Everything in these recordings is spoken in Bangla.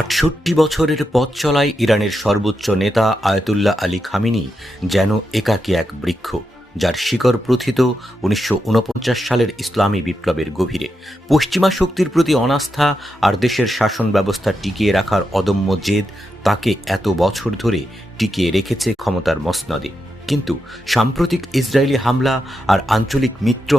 আটষট্টি বছরের পথ চলায় ইরানের সর্বোচ্চ নেতা আয়াতুল্লাহ আলী খামিনি যেন একাকী এক বৃক্ষ, যার শিকড় প্রথিত উনিশশো ঊনপঞ্চাশ সালের ইসলামী বিপ্লবের গভীরে। পশ্চিমা শক্তির প্রতি অনাস্থা আর দেশের শাসন ব্যবস্থা টিকিয়ে রাখার অদম্য জেদ তাকে এত বছর ধরে টিকিয়ে রেখেছে ক্ষমতার মসনদে। কিন্তু সাম্প্রতিক ইসরায়েলি হামলা আর আঞ্চলিক মিত্র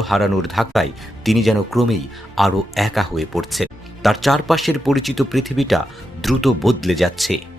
হারানোর ধাক্কায় তিনি যেন ক্রমেই আরও একা হয়ে পড়ছেন। তার চারপাশের পরিচিত পৃথিবীটা দ্রুত বদলে যাচ্ছে।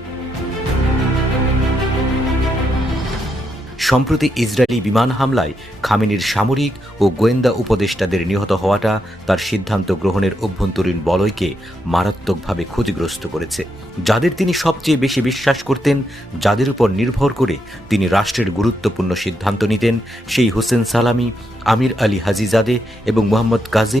সম্প্রতি ইসরায়েলি বিমান হামলায় খামেনির সামরিক ও গোয়েন্দা উপদেষ্টাদের নিহত হওয়াটা তার সিদ্ধান্ত গ্রহণের অভ্যন্তরীণ বলয়কে মারাত্মকভাবে ক্ষতিগ্রস্ত করেছে। যাদের তিনি সবচেয়ে বেশি বিশ্বাস করতেন, যাদের উপর নির্ভর করে তিনি রাষ্ট্রের গুরুত্বপূর্ণ সিদ্ধান্ত নিতেন, সেই হোসেন সালামি, আমির আলী হাজিজাদে এবং মোহাম্মদ কাজী।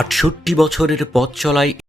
আটষট্টি বছরের পথ চলায়